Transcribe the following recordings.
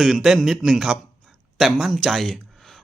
ตื่นเต้นนิดนึงครับ แต่มั่นใจ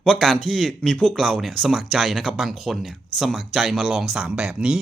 ว่าการที่มีพวกเราเนี่ยสมัครใจนะครับบางคนเนี่ยสมัครใจมาลอง 3 แบบนี้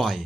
บ่อย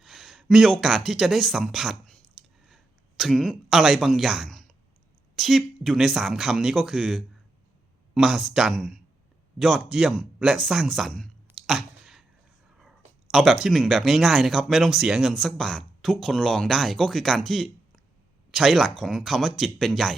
ๆ มีโอกาสที่จะได้สัมผัส ถึงอะไรบางอย่าง ที่อยู่ใน 3คำนี้ก็คือมหัศจรรย์ยอดเยี่ยมและสร้างสรรค์อะเอาแบบที่ 1 แบบง่ายๆนะครับ ไม่ต้องเสียเงินสักบาททุกคนลองได้ก็คือการที่ใช้หลักของคำว่าจิตเป็นใหญ่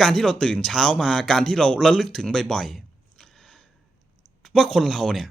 การที่เราตื่นเช้ามาการที่เราระลึกถึงบ่อยๆ ว่าคนเราเนี่ย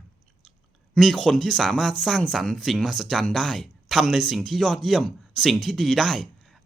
มีคนที่สามารถสร้างสรรค์สิ่งมหัศจรรย์ได้ทำในสิ่งที่ยอดเยี่ยม สิ่งที่ดีได้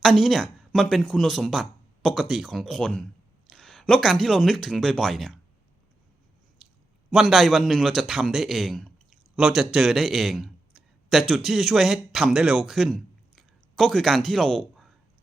อันนี้เนี่ยมันเป็นคุณสมบัติปกติของคน แล้วการที่เรานึกถึงบ่อยๆเนี่ยวันใดวันหนึ่งเราจะทำได้เอง เราจะเจอได้เอง แต่จุดที่จะช่วยให้ทำได้เร็วขึ้น ก็คือการที่เรา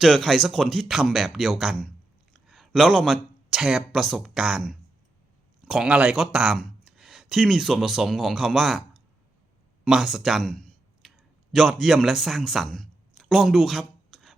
เจอใครสักคนที่ทำแบบเดียวกัน แล้วเรามาแชร์ประสบการณ์ ของอะไรก็ตาม ที่มีส่วนผสมของคำว่ามหัศจรรย์ ยอดเยี่ยมและสร้างสรรค์ ลองดูครับ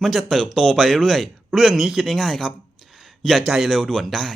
มันจะเติบโตไปเรื่อยเรื่องนี้คิดง่ายๆครับ อย่าใจเร็วด่วนได้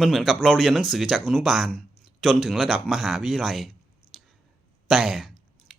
มันเหมือนกับเราเรียนหนังสือจากอนุบาล จนถึงระดับมหาวิทยาลัย แต่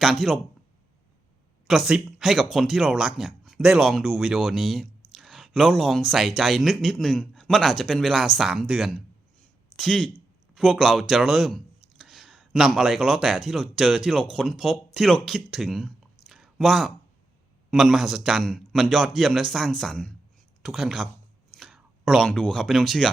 การที่เรากระซิบให้กับคนที่เรารักเนี่ย ได้ลองดูวิดีโอนี้ แล้วลองใส่ใจนึกนิดนึง มันอาจจะเป็นเวลา 3 เดือน ที่พวกเราจะเริ่มนำอะไรก็แล้วแต่ที่เราเจอที่เราค้นพบที่เราคิดถึง ว่ามันมหัศจรรย์มันยอดเยี่ยมและสร้างสรรค์ ทุกท่านครับ ลองดูครับไม่ต้องเชื่อ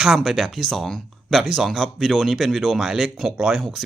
ข้ามไปแบบที่ 2 แบบที่ 2 ครับวิดีโอนี้เป็นวิดีโอหมายเลข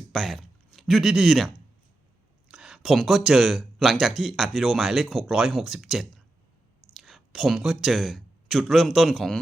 668 อยู่ดีๆเนี่ยผมก็เจอหลังจากที่อัดวิดีโอหมายเลข 667 ผมก็เจอจุดเริ่มต้นของ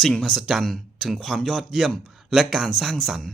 สิ่งมหัศจรรย์ถึงความยอดเยี่ยมและการสร้างสรรค์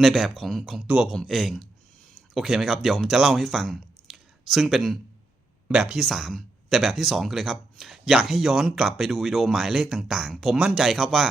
ในแบบของของตัวผมเอง โอเคไหมครับ เดี๋ยวผมจะเล่าให้ฟัง ซึ่งเป็นแบบที่ 3 แต่แบบที่2คือเลยครับ อยากให้ย้อนกลับไปดูวิดีโอหมายเลขต่างๆ ผมมั่นใจครับว่า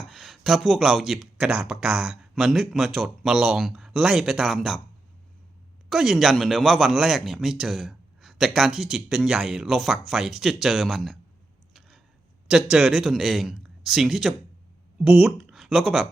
ถ้าพวกเราหยิบกระดาษปากกา มานึกมาจดมาลองไล่ไปตามลำดับ ก็ยืนยันเหมือนเดิมว่าวันแรกเนี่ยไม่เจอ แต่การที่จิตเป็นใหญ่เราฝักใฝ่ที่จะเจอมันจะเจอด้วยตนเอง สิ่งที่จะบูตแล้วก็แบบ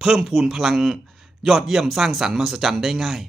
เพิ่มพูนพลังยอดเยี่ยมสร้างสรรค์มหัศจรรย์ได้ง่าย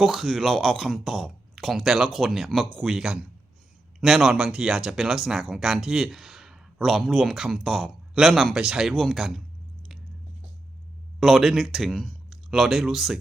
ก็คือเราเอาคำตอบของแต่ละคนเนี่ยมาคุยกัน แน่นอนบางทีอาจจะเป็นลักษณะของการที่หลอมรวมคำตอบแล้วนำไปใช้ร่วมกัน เราได้นึกถึง เราได้รู้สึก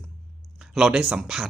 เราได้สัมผัส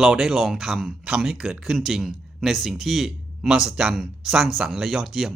เราได้ลองทำทำให้เกิดขึ้นจริง ในสิ่งที่มหัศจรรย์สร้างสรรค์และยอดเยี่ยม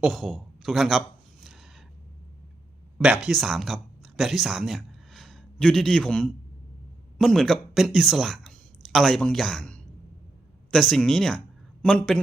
โอ้โห ทุกท่านครับ แบบที่3ครับ แบบที่3เนี่ยอยู่ดีๆผมมันเหมือนกับเป็นอิสระอะไรบางอย่าง แต่สิ่งนี้เนี่ยมันเป็น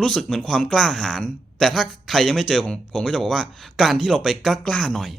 รู้สึกเหมือนความกล้าหาญแต่ถ้าใครยังไม่เจอผมผมก็จะบอกว่า การที่เราไปกล้าๆหน่อย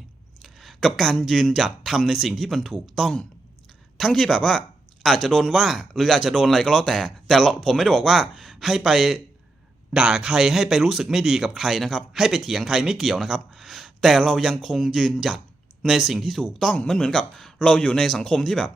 กับการยืนหยัดทำในสิ่งที่มันถูกต้อง ทั้งที่แบบว่าอาจจะโดนว่าหรืออาจจะโดนอะไรก็แล้วแต่ แต่ผมไม่ได้บอกว่าให้ไป ด่าใครให้ไปรู้สึกไม่ดีกับใครนะครับ ให้ไปเถียงใครไม่เกี่ยวนะครับ แต่เรายังคงยืนหยัดในสิ่งที่ถูกต้องมันเหมือนกับ เราอยู่ในสังคมที่แบบ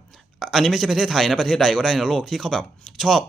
อันนี้ไม่ใช่ประเทศไทยนะประเทศใดก็ได้ในโลกที่เขาแบบชอบ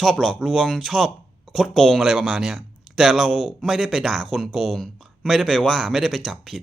ชอบหลอกลวง ชอบคดโกงอะไรประมาณนี้แต่เราไม่ได้ไปด่าคนโกง ไม่ได้ไปว่าไม่ได้ไปจับผิด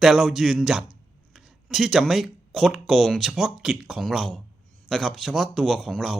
แต่เรายืนหยัดที่จะไม่คดโกง เฉพาะกิจของเรานะครับ เฉพาะตัวของเรา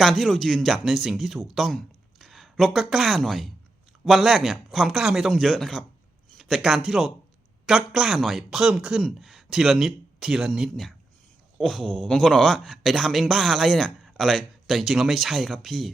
การที่เรายืนหยัดในสิ่งที่ถูกต้อง เราก็กล้าหน่อย วันแรกเนี่ยความกล้าไม่ต้องเยอะนะครับ แต่การที่เรากล้ากล้าหน่อยเพิ่มขึ้นทีละนิดทีละนิดเนี่ยโอ้โหบางคนบอกว่าไอ้ดามเองบ้าอะไรเนี่ย อะไรแต่จริงๆแล้วไม่ใช่ครับพี่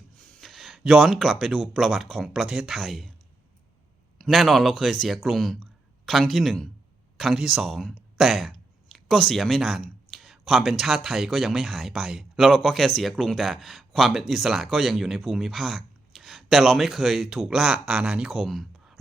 ย้อนกลับไปดูประวัติของประเทศไทย แน่นอนเราเคยเสียกรุงครั้งที่หนึ่งครั้งที่สองแต่ก็เสียไม่นาน ความเป็นชาติไทยก็ยังไม่หายไป แล้วเราก็แค่เสียกรุงแต่ความเป็นอิสระก็ยังอยู่ในภูมิภาค แต่เราไม่เคยถูกล่าอาณานิคม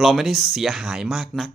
เราไม่ได้เสียหายมากนัก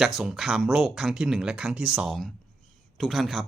จากสงครามโลกครั้งที่หนึ่งและครั้งที่สองทุกท่านครับ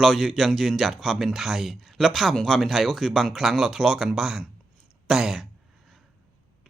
เรายังยืนหยัดความเป็นไทย และภาพของความเป็นไทยก็คือบางครั้งเราทะเลาะกันบ้าง แต่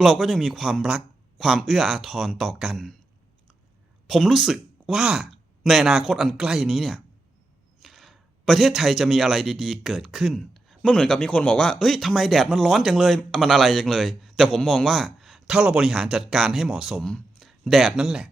เราก็ยังมีความรักความเอื้ออาทรต่อกัน ผมรู้สึกว่าในอนาคตอันใกล้นี้เนี่ย ประเทศไทยจะมีอะไรดี ๆ เกิดขึ้น มื่อเหมือนกับมีคนบอกว่าเอ้ยทำไมแดดมันร้อนจังเลย มันอะไรจังเลย แต่ผมมองว่าถ้าเราบริหารจัดการให้เหมาะสม แดดนั่นแหละ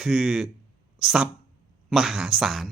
คือทรัพย์มหาศาล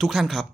ทุกท่านครับ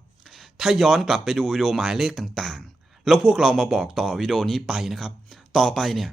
ถ้าย้อนกลับไปดูวิดีโอหมายเลขต่างๆ แล้วพวกเรามาบอกต่อวิดีโอนี้ไปนะครับ ต่อไปเนี่ย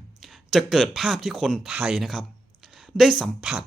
จะเกิดภาพที่คนไทยนะครับ ได้สัมผัส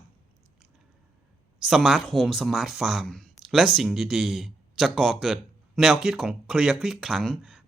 สมาร์ทโฮมสมาร์ทฟาร์มและสิ่งดีๆ จะก่อเกิดแนวคิดของเคลียร์คลิกขลัง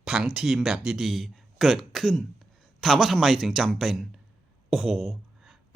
ผังทีมแบบดีๆ เกิดขึ้น ถามว่าทำไมถึงจำเป็น โอ้โห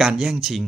การแย่งชิง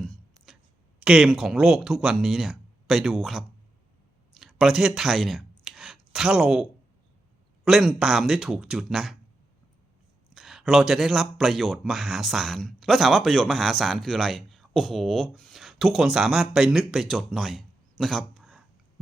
เกมของโลกทุกวันนี้เนี่ย ไปดูครับ ประเทศไทยเนี่ย ถ้าเราเล่นตามได้ถูกจุดนะ เราจะได้รับประโยชน์มหาศาล แล้วถามว่าประโยชน์มหาศาลคืออะไร โอ้โห ทุกคนสามารถไปนึกไปจดหน่อยนะครับ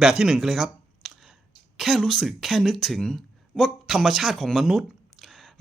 แบบที่หนึ่งเลยครับ แค่รู้สึกแค่นึกถึง ว่าธรรมชาติของมนุษย์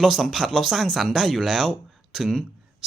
เราสัมผัสเราสร้างสรรค์ได้อยู่แล้ว ถึง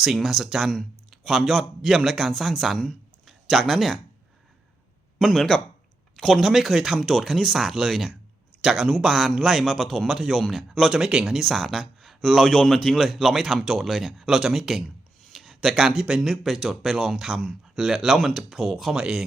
สิ่งมหัศจรรย์ ความยอดเยี่ยมและการสร้างสรรค์ จากนั้นเนี่ยมันเหมือนกับคนถ้าไม่เคยทำโจทย์คณิตศาสตร์เลยเนี่ยจากอนุบาลไล่มาประถมมัธยมเนี่ยเราจะไม่เก่งคณิตศาสตร์นะเราโยนมันทิ้งเลย เราไม่ทำโจทย์เลยเนี่ยเราจะไม่เก่ง แต่การที่ไปนึกไปจดไปลองทำแล้วแล้วมันจะโผล่เข้ามาเอง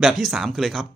แบบที่ 3 คือเลยครับ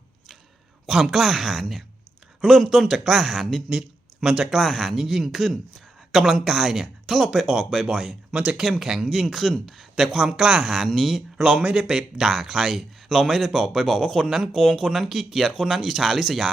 ความกล้าหาญเนี่ยเริ่มต้นจากกล้าหาญนิดๆ มันจะกล้าหาญยิ่งยิ่งขึ้นกำลังกายเนี่ยถ้าเราไปออกบ่อยๆ มันจะเข้มแข็งยิ่งขึ้น แต่ความกล้าหาญนี้เราไม่ได้ไปด่าใคร เราไม่ได้บอกไปบอกว่าคนนั้นโกงคนนั้นขี้เกียจคนนั้นอิจฉาริษยา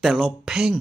แต่เราเพ่ง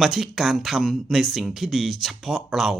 มาที่การทำในสิ่งที่ดีเฉพาะเรา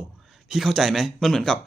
พี่เข้าใจไหมมันเหมือนกับ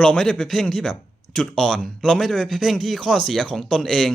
เราไม่ได้ไปเพ่งที่แบบจุดอ่อน เราไม่ได้ไปเพ่งที่ข้อเสียของตนเอง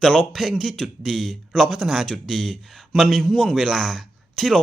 แต่เราเพ่งที่จุดดี เราพัฒนาจุดดี มันมีห่วงเวลาที่เรา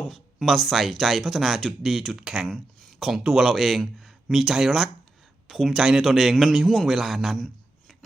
มาใส่ใจพัฒนาจุดดีจุดแข็งของตัวเราเอง มีใจรัก ภูมิใจในตนเองมันมีห่วงเวลานั้น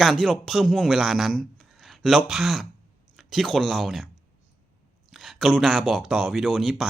การที่เราเพิ่มห่วงเวลานั้น แล้วภาพที่คนเราเนี่ยกรุณาบอกต่อวิดีโอนี้ไป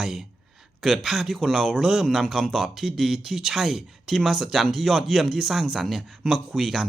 เกิดภาพที่คนเราเริ่มนำคำตอบที่ดีที่ใช่ที่มหัศจรรย์ที่ยอดเยี่ยมที่สร้างสรรค์เนี่ยมาคุยกัน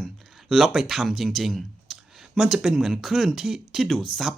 แล้วไปทำจริง ๆ มันจะเป็นเหมือนคลื่นที่ที่ดูดซับ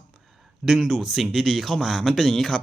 ดึงดูดสิ่งดีๆเข้ามา มันเป็นอย่างนี้ครับ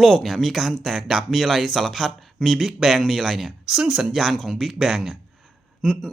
โลกเนี่ยมีการแตกดับมีอะไรสารพัดมีบิ๊กแบงมีอะไรเนี่ยซึ่งสัญญาณของบิ๊กแบงเนี่ย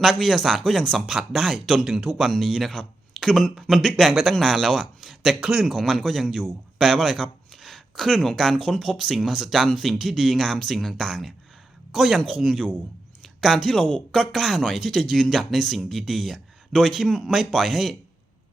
นักวิทยาศาสตร์ก็ยังสัมผัสได้จนถึงทุกวันนี้นะครับ คือมันมันบิ๊กแบงไปตั้งนานแล้วอะแต่คลื่นของมันก็ยังอยู่ แปลว่าอะไรครับ คลื่นของการค้นพบสิ่งมหัศจรรย์สิ่งที่ดีงามสิ่งต่างๆ เนี่ยก็ยังคงอยู่ การที่เรากล้ากล้าหน่อยที่จะยืนหยัดในสิ่งดีๆ โดยที่ไม่ปล่อยให้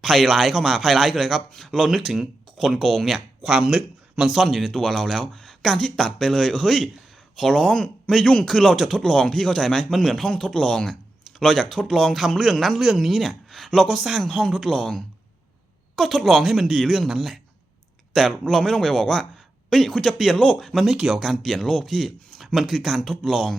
ภัยร้ายเข้ามาภัยร้ายคืออะไรครับ เรานึกถึงคนโกงเนี่ยความนึก มันซ่อนอยู่ในตัวเราแล้ว การที่ตัดไปเลยเฮ้ยขอร้องไม่ยุ่งคือเราจะทดลองพี่เข้าใจไหมมันเหมือนห้องทดลองอะเราอยากทดลองทำเรื่องนั้นเรื่องนี้เนี่ย เราก็สร้างห้องทดลอง ก็ทดลองให้มันดีเรื่องนั้นแหละ แต่เราไม่ต้องไปบอกว่าเอ้ยคุณจะเปลี่ยนโลกมันไม่เกี่ยวกับการเปลี่ยนโลกที่ มันคือการทดลอง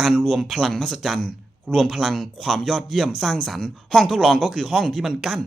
การรวมพลังมหัศจรรย์ รวมพลังความยอดเยี่ยมสร้างสรรค์ ห้องทดลองก็คือห้องที่มันกั้น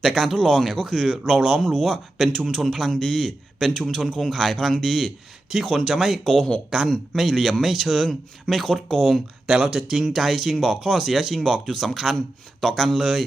แต่การทดลองเนี่ยก็คือเราล้อมรั้วเป็นชุมชนพลังดี เป็นชุมชนโครงข่ายพลังดี ที่คนจะไม่โกหกกัน ไม่เหลี่ยมไม่เชิง ไม่คดโกง แต่เราจะจริงใจชิงบอกข้อเสียชิงบอกจุดสำคัญ ต่อกันเลย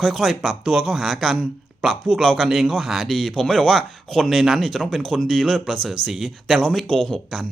ค่อยๆ ปรับตัวเข้าหากัน ปรับพวกเรากันเองเข้าหาดี ผมไม่ได้บอกว่าคนในนั้นเนี่ยจะต้องเป็นคนดีเลิศประเสริฐสีแต่เราไม่โกหกกัน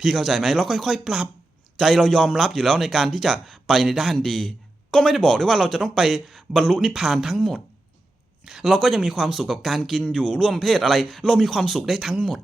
พี่เข้าใจไหมเราค่อย ๆ ปรับ ใจเรายอมรับอยู่แล้วในการที่จะไปในด้านดี ก็ไม่ได้บอกด้วยว่าเราจะต้องไปบรรลุนิพพานทั้งหมด เราก็ยังมีความสุขกับการกินอยู่ร่วมเพศอะไร เรามีความสุขได้ทั้งหมด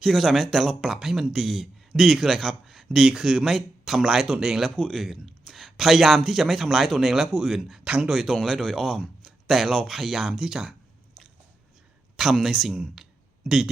พี่เข้าใจไหมแต่เราปรับให้มันดี ดีคืออะไรครับ ดีคือไม่ทำร้ายตนเองและผู้อื่น พยายามที่จะไม่ทำร้ายตนเองและผู้อื่น ทั้งโดยตรงและโดยอ้อม แต่เราพยายามที่จะทำในสิ่ง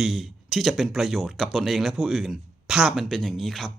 ดีๆ ที่จะเป็นประโยชน์กับตนเองและผู้อื่น ภาพมันเป็นอย่างนี้ครับ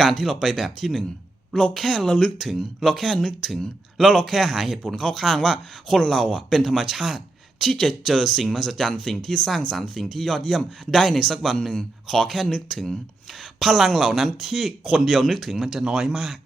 การที่เราไปแบบที่หนึ่ง เราแค่ระลึกถึง เราแค่นึกถึง แล้วเราแค่หาเหตุผลเข้าข้างว่า คนเราอะเป็นธรรมชาติ ที่จะเจอสิ่งมหัศจรรย์สิ่งที่สร้างสารรค์สิ่งที่ยอดเยี่ยมได้ในสักวันหนึ่งขอแค่นึกถึง พลังเหล่านั้นที่คนเดียวนึกถึงมันจะน้อยมาก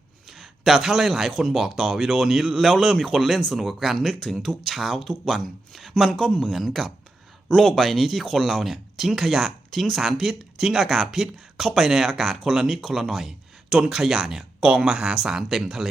แต่ถ้าหลาย ๆ คนบอกต่อวิดีโอนี้ แล้วเริ่มมีคนเล่นสนุกกับการนึกถึงทุกเช้าทุกวัน มันก็เหมือนกับโลกใบนี้ที่คนเราเนี่ยทิ้งขยะ ทิ้งสารพิษ ทิ้งอากาศพิษ เข้าไปในอากาศคนละนิดคนละหน่อย จนขยะเนี่ยกองมหาศาลเต็มทะเล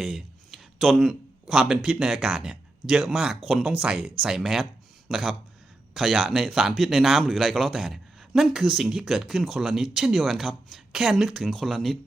จนความเป็นพิษในอากาศเนี่ยเยอะมากคนต้องใส่ใส่แมสนะครับขยะในสารพิษในน้ำหรืออะไรก็แล้วแต่เนี่ยนั่นคือสิ่งที่เกิดขึ้นคนละนิด เช่นเดียวกันครับ แค่นึกถึงคนละนิด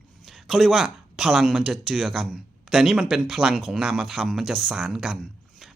เขาเรียกว่าพลังมันจะเจือกัน แต่นี่มันเป็นพลังของนามธรรมมันจะสารกัน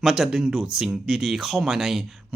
มันจะดึงดูดสิ่งดีๆ เข้ามาใน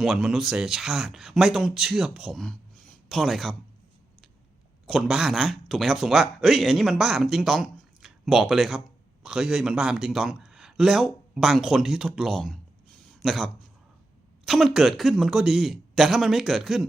มวลมนุษยชาติ ไม่ต้องเชื่อผม เพราะอะไรครับ คนบ้านะ ถูกไหมครับสมมติว่าเอ้ยไอ้นี่มันบ้ามันจิงตอง บอกไปเลยครับเฮ้ยเฮ้ยมันบ้ามันจิงตอง แล้วบางคนที่ทดลองนะครับ ถ้ามันเกิดขึ้นมันก็ดี แต่ถ้ามันไม่เกิดขึ้น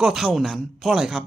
ก็เท่านั้น เพราะอะไรครับ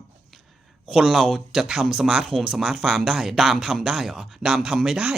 คนเราจะทำสมาร์ทโฮมสมาร์ทฟาร์มได้ ดามทำได้เหรอ ดามทำไม่ได้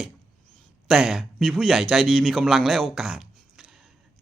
แต่มีผู้ใหญ่ใจดีมีกำลังและโอกาส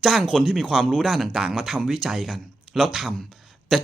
จ้างคนที่มีความรู้ด้านต่างๆ มาทำวิจัยกัน แล้วทำแต่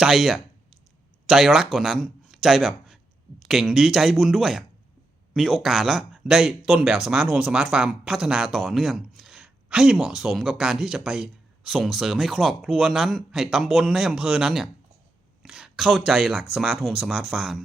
ใจอะใจรักกว่านั้น ใจแบบเก่งดีใจบุญด้วยอะมีโอกาสล้วได้ต้นแบบสมาร์ทโฮมสมาร์ทฟาร์มพัฒนาต่อเนื่อง ให้เหมาะสมกับการที่จะไปส่งเสริมให้ครอบครัวนั้น ให้ตำบลในอำเภอนั้นเนี่ยเข้าใจหลักสมาร์ทโฮมสมาร์ทฟาร์ม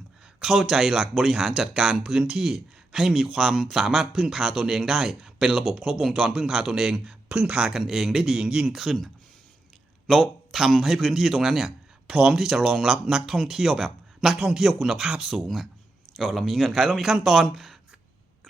เข้าใจหลักบริหารจัดการพื้นที่ ให้มีความสามารถพึ่งพาตนเองได้ เป็นระบบครบวงจรพึ่งพาตนเอง พึ่งพากันเองได้ดียิ่งยิ่งขึ้นแล้วทำให้พื้นที่ตรงนั้นเนี่ยพร้อมที่จะรองรับนักท่องเที่ยวแบบ นักท่องเที่ยวคุณภาพสูงอะ่ะเออเรามีเงื่อนไขเรามีขั้นตอน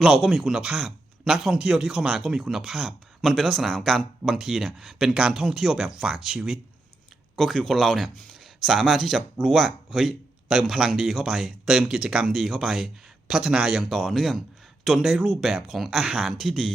เราก็มีคุณภาพ นักท่องเที่ยวที่เข้ามาก็มีคุณภาพ มันเป็นลักษณะของการบางทีเนี่ยเป็นการท่องเที่ยวแบบฝากชีวิต ก็คือคนเราเนี่ยสามารถที่จะรู้ว่าเฮ้ยเติมพลังดีเข้าไป เติมกิจกรรมดีเข้าไป พัฒนาอย่างต่อเนื่อง จนได้รูปแบบของอาหารที่ดี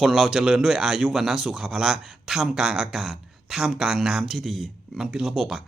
คนเราจเจริญด้วยอายุวันนะสุขภาระท่ามกลางอากาศ ท่ามกลางน้ำที่ดี มันเป็นระบบอะ่ะ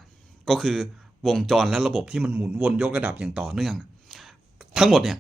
ก็คือ วงจรและระบบที่มันหมุนวนยกระดับอย่างต่อเนื่อง ทั้งหมดเนี่ย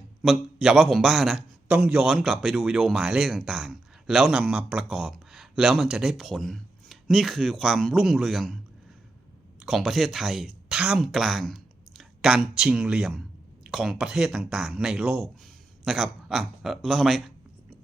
อย่าว่าผมบ้านะ ต้องย้อนกลับไปดูวิดีโอหมายเลขต่างๆ แล้วนำมาประกอบ แล้วมันจะได้ผล นี่คือความรุ่งเรืองของประเทศไทย ท่ามกลาง การชิงเหลี่ยมของประเทศต่างๆ ในโลกนะครับอะแล้วทำไม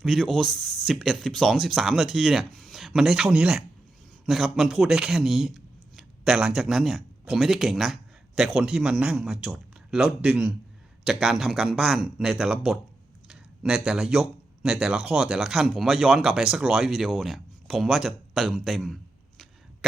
วิดีโอ 11 12 13 นาทีเนี่ย มันได้เท่านี้แหละนะครับ มันพูดได้แค่นี้ แต่หลังจากนั้นเนี่ย ผมไม่ได้เก่งนะ แต่คนที่มานั่งมาจด แล้วดึงจากการทำการบ้านในแต่ละบท ในแต่ละยก ในแต่ละข้อแต่ละขั้น ผมว่าย้อนกลับไปสักร้อยวิดีโอเนี่ย ผมว่าจะเติมเต็ม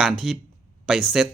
การที่ไปเซต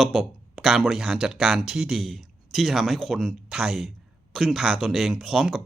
ระบบการบริหารจัดการที่ดี ที่จะทำให้คนไทยพึ่งพาตนเอง พร้อมกับ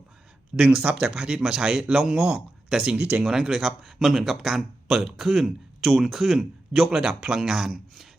ดึงทรัพย์จากพระอาทิตย์มาใช้แล้วงอก แต่สิ่งที่เจ๋งกว่านั้นคือเลยครับ มันเหมือนกับการเปิดคลื่น จูนคลื่น ยกระดับพลังงาน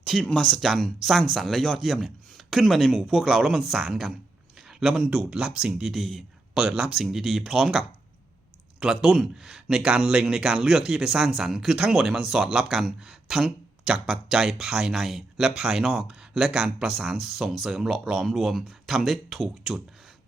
ที่มหัศจรรย์สร้างสรรค์และยอดเยี่ยมเนี่ยขึ้นมาในหมู่พวกเราแล้วมันสารกัน แล้วมันดูดรับสิ่งดีๆ เปิดรับสิ่งดีๆ พร้อมกับกระตุ้นในการเล็งในการเลือกที่ไปสร้างสรรค์คือทั้งหมดเนี่ยมันสอดรับกันทั้งจากปัจจัยภายในและภายนอก และการประสานส่งเสริมหล่อหลอมรวมทำได้ถูกจุด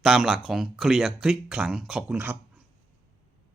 ตามหลักของเคลียร์คลิกขลังขอบคุณครับ